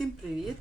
Всім привіт!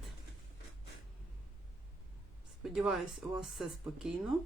Сподіваюсь, у вас все спокійно.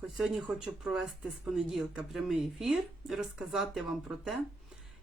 Хоч сьогодні хочу провести з понеділка прямий ефір і розказати вам про те,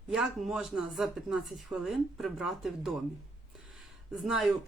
як можна за 15 хвилин прибрати в домі. Знаю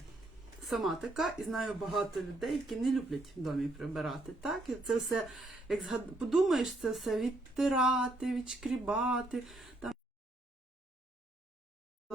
сама така і знаю багато людей, які не люблять в домі прибирати. Так? І це все, як подумаєш, це все відтирати, відшкрібати.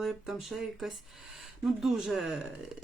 Там там ще якась. Ну, дуже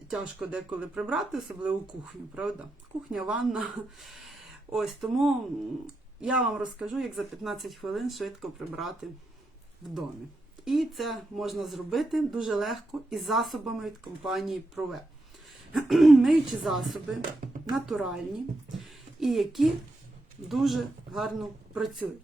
тяжко деколи прибрати, особливо кухню, правда? Кухня, ванна. Ось тому я вам розкажу, як за 15 хвилин швидко прибрати в домі. І це можна зробити дуже легко із засобами від компанії Прове. Миючі засоби, натуральні і які дуже гарно працюють.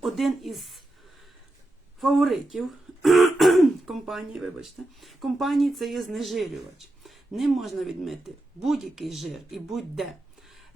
Один із фаворитів компанії, вибачте, компанії це є знежирювач. Ним можна відмити будь-який жир і будь-де.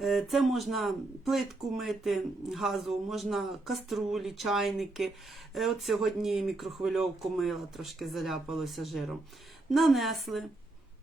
Е, Це можна плитку мити газову, можна каструлі, чайники. Е, От сьогодні мікрохвильовку мила, трошки заляпалося жиром. Нанесли,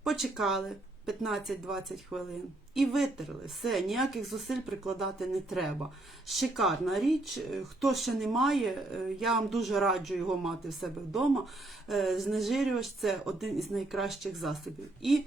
почекали 15-20 хвилин і витерли. Все, ніяких зусиль прикладати не треба. Шикарна річ. Е, Хто ще не має, е, я вам дуже раджу його мати в себе вдома. Е, Знежирювач це один із найкращих засобів. І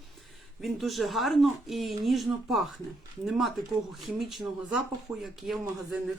він дуже гарно і ніжно пахне. Нема такого хімічного запаху, як є в магазинних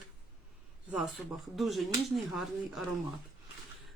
засобах. Дуже ніжний, гарний аромат.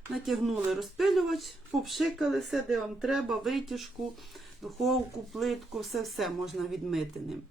Натягнули розпилювач, попшикали все, де вам треба, витяжку, духовку, плитку, все-все можна відмити ним.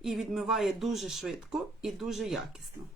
І відмиває дуже швидко і дуже якісно.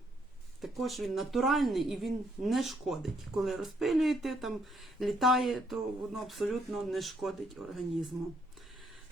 Також він натуральний і він не шкодить. Коли розпилюєте, там літає, то воно абсолютно не шкодить організму.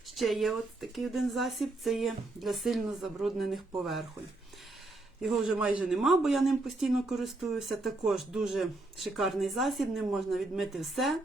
Ще є от такий один засіб, це є для сильно забруднених поверхонь. Його вже майже нема, бо я ним постійно користуюся. Також дуже шикарний засіб, ним можна відмити все.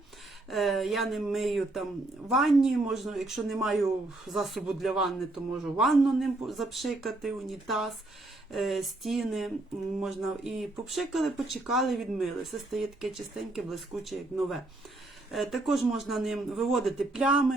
Е, Я ним мию там ванні, можна, якщо не маю засобу для ванни, то можу ванну ним запшикати, унітаз, е, стіни. Можна і попшикали, почекали, відмили. Все стає таке чистеньке, блискуче, як нове. Е, Також можна ним виводити плями,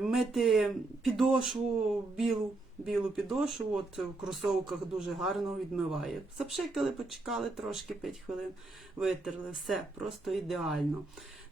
мити підошву білу, білу підошву, от в кросовках дуже гарно відмиває. Запшикали, почекали трошки 5 хвилин, витерли. Все, просто ідеально.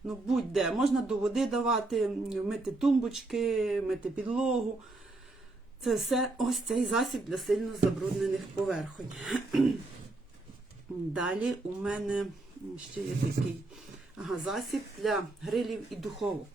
Ну, будь-де. Можна до води давати, мити тумбочки, мити підлогу. Це все ось цей засіб для сильно забруднених поверхонь. Далі у мене ще є такий ага, засіб для грилів і духовок.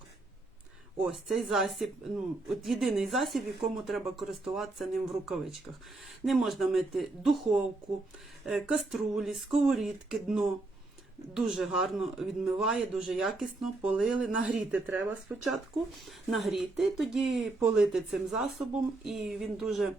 Ось цей засіб, ну, от єдиний засіб, якому треба користуватися ним в рукавичках. Не можна мити духовку, е, каструлі, сковорідки, дно. Дуже гарно відмиває, дуже якісно полили. Нагріти треба спочатку. Нагріти, тоді полити цим засобом, і він дуже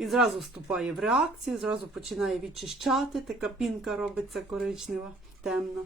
він зразу вступає в реакцію, зразу починає відчищати. Така пінка робиться коричнева, темна.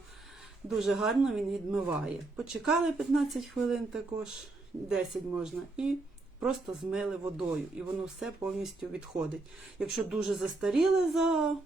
Дуже гарно він відмиває. Почекали 15 хвилин також, 10 можна, і просто змили водою. І воно все повністю відходить. Якщо дуже застаріли за.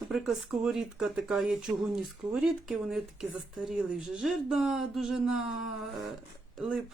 Наприклад, сковорідка така є чугунні сковорідки, вони такі застаріли, вже жир на, дуже налип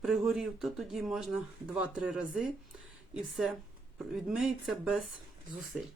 пригорів, то тоді можна 2-3 рази і все відмиється без зусиль.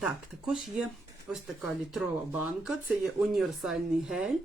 Так, також є ось така літрова банка, це є універсальний гель,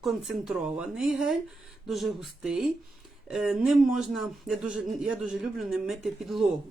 концентрований гель, дуже густий. Е, Ним можна, я дуже я дуже люблю ним мити підлогу.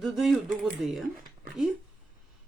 Додаю до води і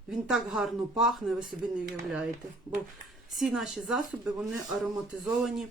він так гарно пахне, ви собі не уявляєте. Бо всі наші засоби вони ароматизовані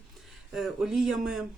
е, оліями,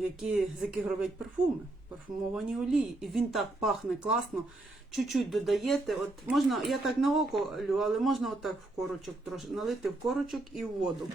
які, з яких роблять парфуми, парфумовані олії. І він так пахне класно. Чуть-чуть додаєте, от можна, я так на око лю, але можна отак в корочок трош, налити в корочок і в воду.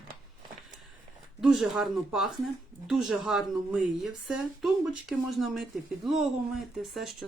Дуже гарно пахне, дуже гарно миє все. Тумбочки можна мити, підлогу мити, все, що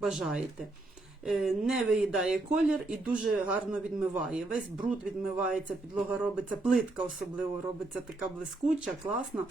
бажаєте. Е, Не виїдає колір і дуже гарно відмиває. Весь бруд відмивається, підлога робиться, плитка особливо робиться така блискуча, класна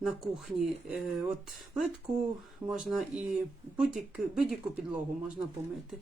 на кухні. Е, От плитку можна і будь-яку будь-яку підлогу можна помити.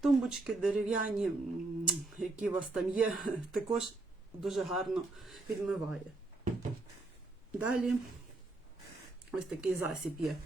Тумбочки дерев'яні, які у вас там є, також дуже гарно відмиває. Далі ось такий засіб є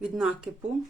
від накипу,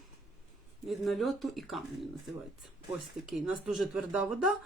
від нальоту і каменю називається. Ось такий. У нас дуже тверда вода,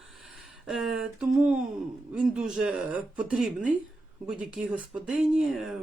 е, тому він дуже потрібний будь-якій господині. е,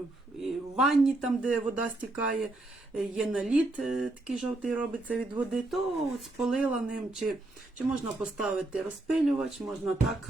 в ванні, там, де вода стікає, е, є наліт, такий жовтий робиться від води, то от сполила ним, чи, чи можна поставити розпилювач, можна так,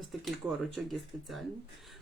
ось такий корочок є спеціальний,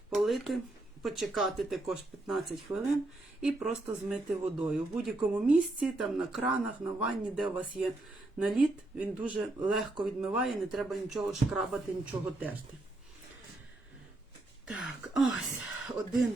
полити, почекати також 15 хвилин і просто змити водою. В будь-якому місці, там на кранах, на ванні, де у вас є наліт, він дуже легко відмиває, не треба нічого шкрабати, нічого терти. Так, ось один.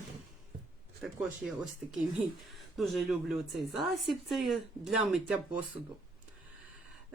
Також є ось такий мій. Дуже люблю цей засіб. Це є для миття посуду.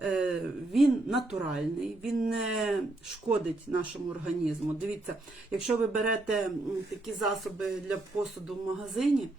Е, Він натуральний, він не шкодить нашому організму. Дивіться, якщо ви берете такі засоби для посуду в магазині,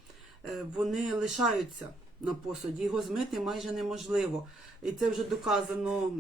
е, вони лишаються на посуді. Його змити майже неможливо. І це вже доказано,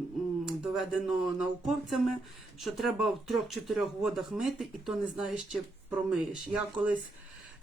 доведено науковцями, що треба в трьох-чотирьох водах мити, і то не знаєш, чи промиєш. Я колись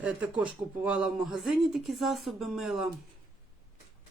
е, також купувала в магазині такі засоби, мила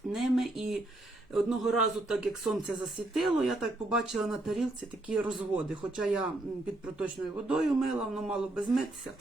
ними. І одного разу, так як сонце засвітило, я так побачила на тарілці такі розводи. Хоча я під проточною водою мила, воно мало би змитися.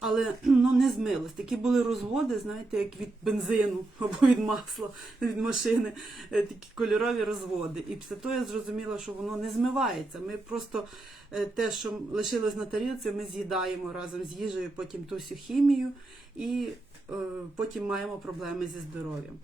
Але ну, не змилось. Такі були розводи, знаєте, як від бензину або від масла, від машини, е, такі кольорові розводи. І після того я зрозуміла, що воно не змивається. Ми просто е, те, що лишилось на тарілці, ми з'їдаємо разом з їжею, потім ту всю хімію, і е, потім маємо проблеми зі здоров'ям.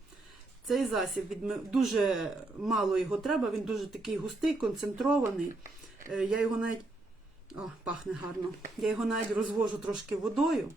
Цей засіб відми- дуже мало його треба, він дуже такий густий, концентрований. Е, Я його навіть о, пахне гарно. Я його навіть розвожу трошки водою,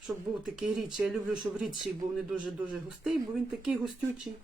щоб був такий рідший. Я люблю, щоб рідший був не дуже-дуже густий, бо він такий густючий,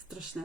страшне.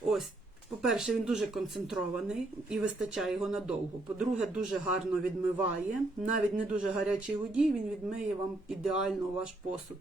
Ось, по-перше, він дуже концентрований і вистачає його надовго. По-друге, дуже гарно відмиває. Навіть не дуже гарячій воді він відмиє вам ідеально ваш посуд.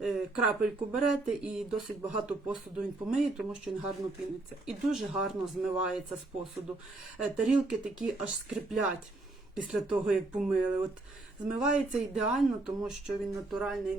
Е, Крапельку берете і досить багато посуду він помиє, тому що він гарно піниться. І дуже гарно змивається з посуду. Е, Тарілки такі аж скріплять після того, як помили. От змивається ідеально, тому що він натуральний,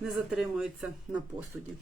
не затримується на посуді.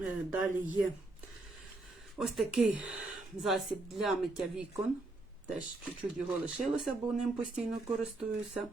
Е, Далі є ось такий засіб для миття вікон. Теж чуть-чуть його лишилося, бо ним постійно користуюся.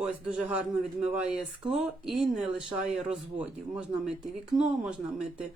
Ось дуже гарно відмиває скло і не лишає розводів. Можна мити вікно, можна мити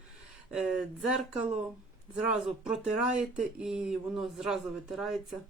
е, дзеркало, зразу протираєте і воно зразу витирається.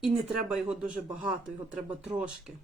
І не треба його дуже багато, його треба трошки.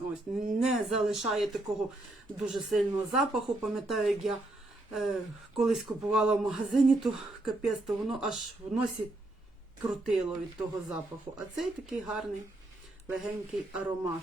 Ось, не залишає такого дуже сильного запаху. Пам'ятаю, як я е, колись купувала в магазині, то капець, то воно аж в носі крутило від того запаху. А цей такий гарний легенький аромат.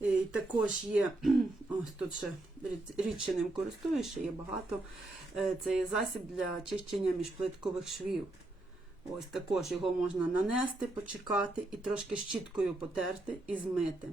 І також є, ось тут ще рід- рідше користуюсь, ще є багато. Е, Це є засіб для чищення міжплиткових швів. Ось також його можна нанести, почекати і трошки щіткою потерти і змити.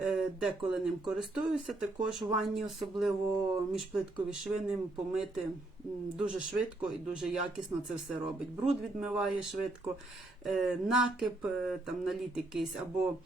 Е, Деколи ним користуюся, також в ванні, особливо міжплиткові шви ним помити дуже швидко і дуже якісно це все робить. Бруд відмиває швидко, е, накип, е, там наліт якийсь або е,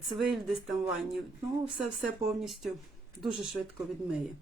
цвиль десь там ванні. Ну, все, все повністю дуже швидко відмиє.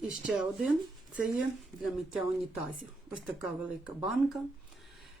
І ще один це є для миття унітазів. Ось така велика банка.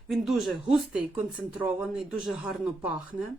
Він дуже густий, концентрований, дуже гарно пахне.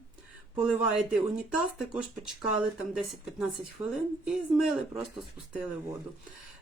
Поливаєте унітаз, також почекали там 10-15 хвилин і змили, просто спустили воду.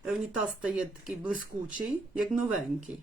Е, Унітаз стає такий блискучий, як новенький.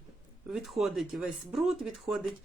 Відходить весь бруд, відходить е,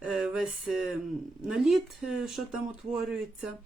весь е, наліт, е, що там утворюється.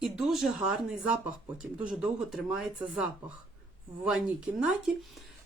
І дуже гарний запах потім. Дуже довго тримається запах в ванній кімнаті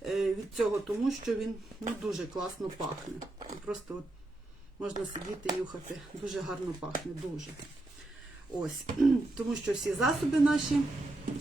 е, від цього, тому що він ну, дуже класно пахне. Просто от можна сидіти і нюхати. Дуже гарно пахне, дуже. Ось, тому що всі засоби наші,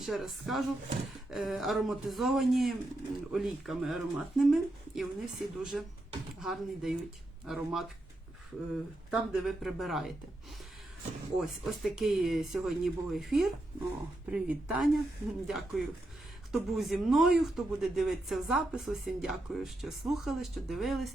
ще раз скажу, е, ароматизовані олійками ароматними, і вони всі дуже гарний дають аромат е, там, де ви прибираєте. Ось, ось такий сьогодні був ефір. О, привіт, Таня. Дякую, хто був зі мною, хто буде дивитися запис. Усім дякую, що слухали, що дивились.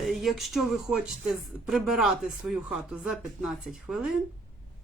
Е, Якщо ви хочете прибирати свою хату за 15 хвилин,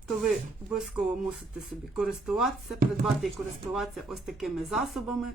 то ви обов'язково мусите собі користуватися, придбати і користуватися ось такими засобами.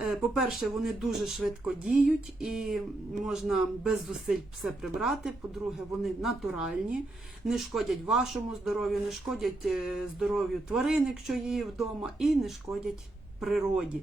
Е, По-перше, вони дуже швидко діють і можна без зусиль все прибрати. По-друге, вони натуральні, не шкодять вашому здоров'ю, не шкодять е, здоров'ю тварин, якщо є вдома, і не шкодять природі.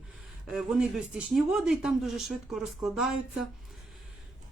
Е, Вони йдуть стічні води і там дуже швидко розкладаються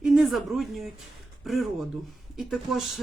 і не забруднюють природу. І також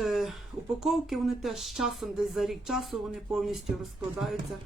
упаковки вони теж з часом, десь за рік часу, вони повністю розкладаються,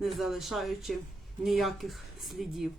не залишаючи ніяких слідів.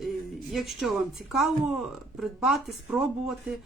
Е, Якщо вам цікаво придбати, спробувати,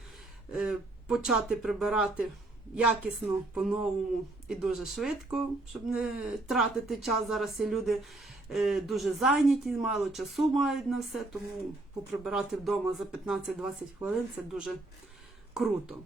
е, почати прибирати якісно, по-новому і дуже швидко, щоб не тратити час. Зараз і люди е, дуже зайняті, мало часу мають на все, тому поприбирати вдома за 15-20 хвилин це дуже круто.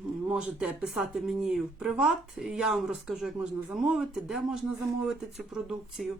Можете писати мені в приват, я вам розкажу, як можна замовити, де можна замовити цю продукцію.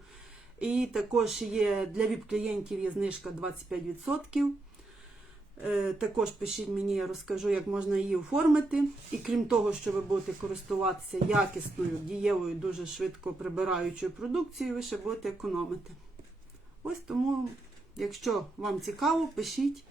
І також є для ВІП-клієнтів є знижка 25%. Е, Також пишіть мені, я розкажу, як можна її оформити. І крім того, що ви будете користуватися якісною, дієвою, дуже швидко прибираючою продукцією, ви ще будете економити. Ось тому, якщо вам цікаво, пишіть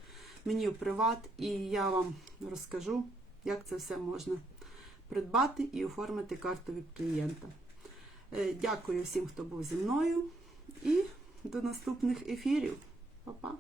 мені в приват, і я вам розкажу, як це все можна придбати і оформити карту від клієнта. Е, Дякую всім, хто був зі мною, і до наступних ефірів. Па-па!